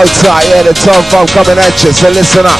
Tight, yeah, the Tom Funk coming at you, so listen up.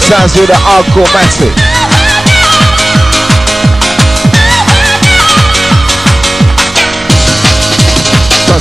Sounds with the hardcore massive.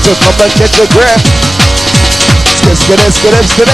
So come and get your grip. Skid, skid, skid, skid, skid.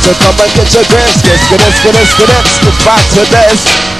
So come and get your grip. Skid, skid, skid, skid, skid. Back to this.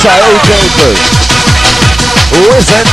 Jacob. Who is it?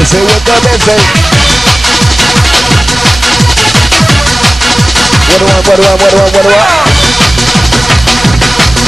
Is it with the busy? What do I, what do I, what do I, what do I?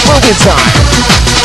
Movie time.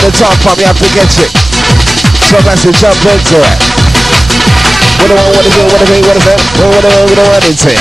The top pump, you have to get it. So I to jump into it. What do I want to do? What do I what is it? What do I what do I want to do.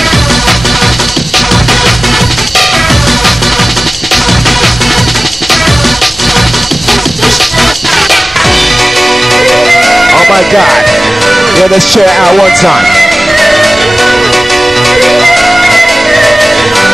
Oh my god. Yeah, let's share out one time.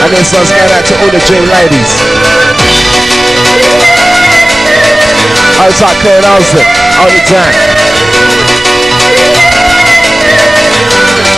And one's going out to all the dream ladies. Outside Kurt Olsen all the time.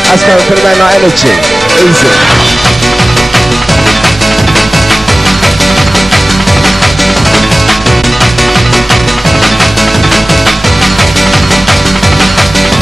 That's going to put him in energy. Easy.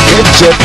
Good.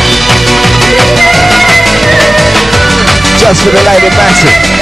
Just for the lady massive.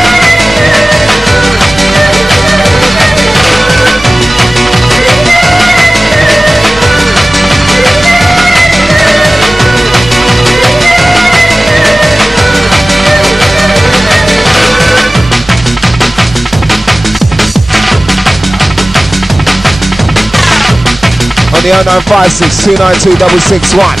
The 0956 292 661.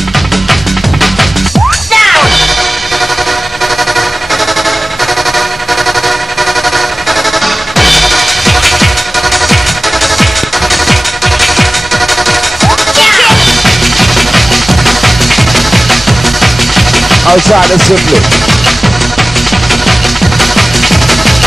outside of simply.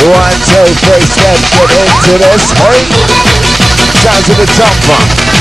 One, two, three, step, get into this. Hurry. Sounds of the top funk.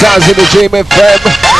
Sounds of the Dream.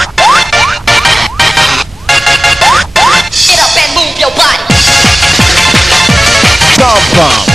Pom.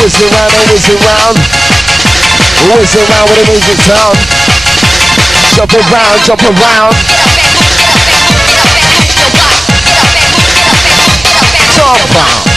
Whiz around and whiz around. Whiz around with the music sound. Jump around, jump around. Tom Pom.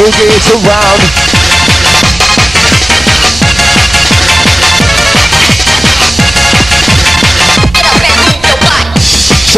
boogie it around.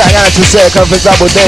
Shout out to Circle for Double D.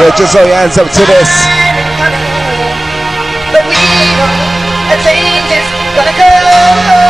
Yeah, just throw your hands up to this. But we know change is gonna come.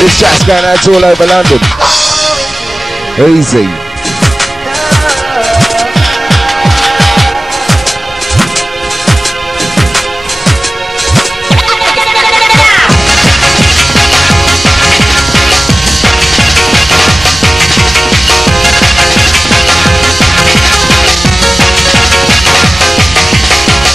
This track's going out all over London. Easy.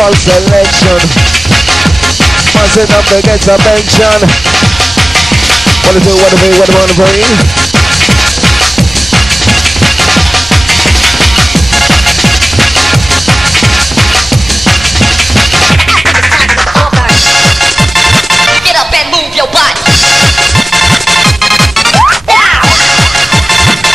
For selection. Must not forget to mention. What to do, what to be, what to want to bring. Cook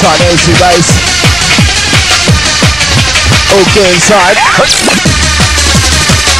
Tight AC bass. Okay, inside.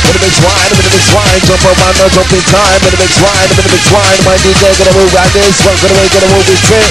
In the mix wine, in the mix wine, jump on my no jump in time. In the mix wine, in the mix wine, my DJ gonna move like this, one gonna make gonna move this tip.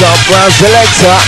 Jump round selector.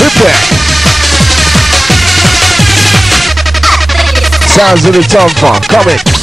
Prepare. Sounds of the Tom Funk, coming.